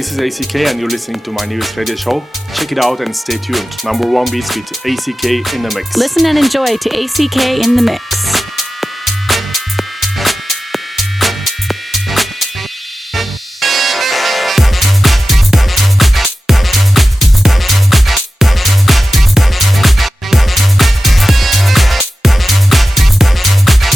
This is ACK and you're listening to my newest radio show. Check it out and stay tuned. Number one beats with ACK in the mix. Listen and enjoy to ACK in the mix.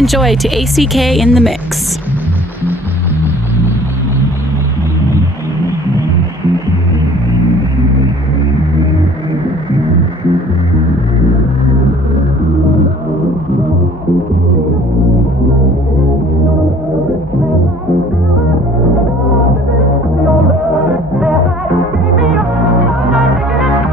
Enjoy to ACK in the Mix.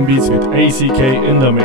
To number beats with ACK in the mix.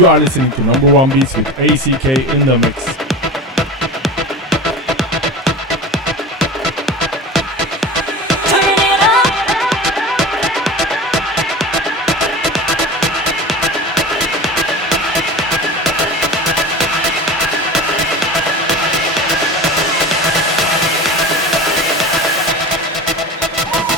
You are listening to number one beats with ACK in the mix.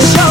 show.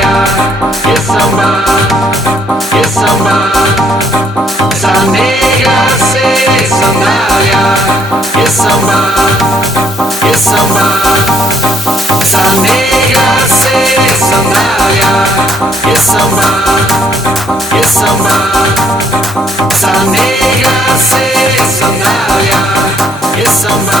e samba,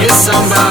e samba.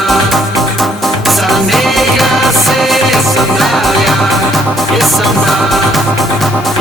Nega ser sandália, e samba,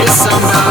samba.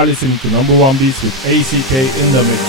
Are listening to number one beats with ACK in the mix.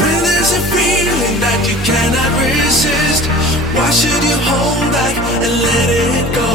When there's a feeling that you cannot resist, why should you hold back and let it go?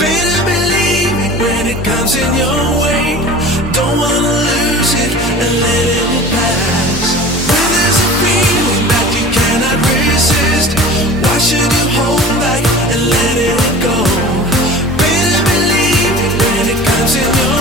Better believe it when it comes in your way. Don't wanna lose it and let it pass. When there's a feeling that You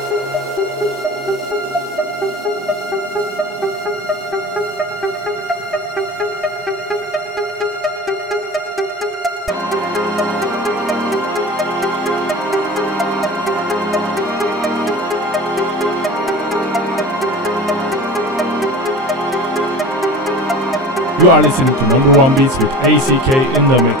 beats with ACK in the mix.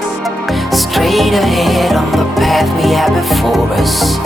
Straight ahead on the path we have before us.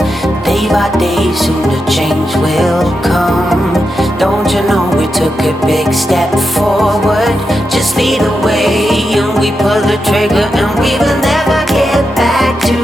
Day by day, soon the change will come. Don't you know we took a big step forward? Just lead the way, and we pull the trigger, and we will never get back to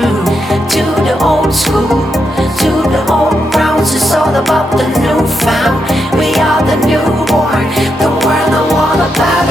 to the old school, to the old grounds. It's all about the new found. We are the newborn, the world all about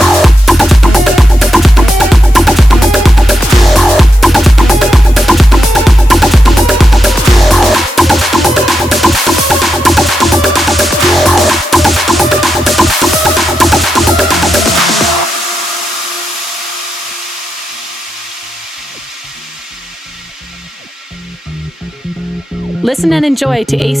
To ACK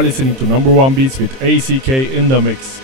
are listening to number one beats with ACK in the mix.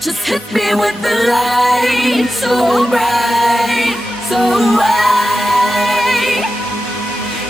Just hit me with the light, so bright, so bright.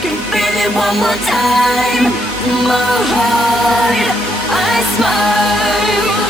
Can feel it one more time, my heart, I smile.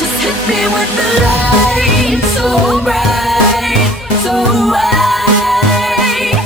Just hit me with the light, so bright, so bright.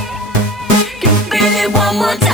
Can feel it one more time.